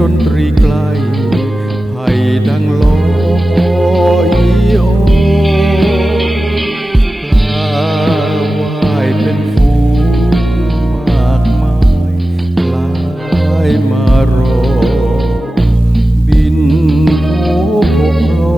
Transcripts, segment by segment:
ดนตรีไกลไผ่ดังลอ มารอบินโผพกลอ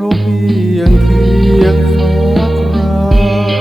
นกเอียงเคียงฟ้าครา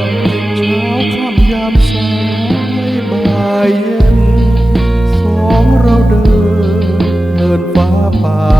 มเช้าค่ำยามสายบ่ายเย็น สองเราเดินเดินฟ้าป่า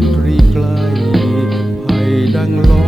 นตรีไกลไผ่ดังลอ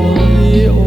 ยโอ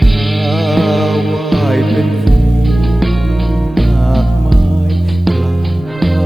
ปลาว่ายเป็นฝูงมากมายคล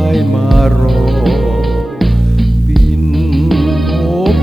ายมารอ บินโผ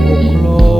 พกลอ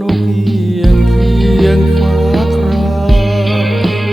นกเอียงเคียงฟ้าคราม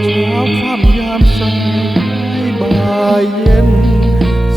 เช้าค่ำยามสายบ่ายเย็น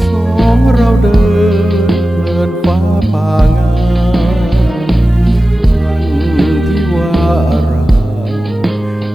สองเราเดิน ป่างามวันที่ว่าเรา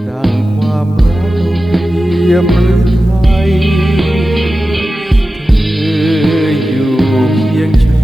ดังความรักเรียมหรือไทยเธออยู่เพียงฉัน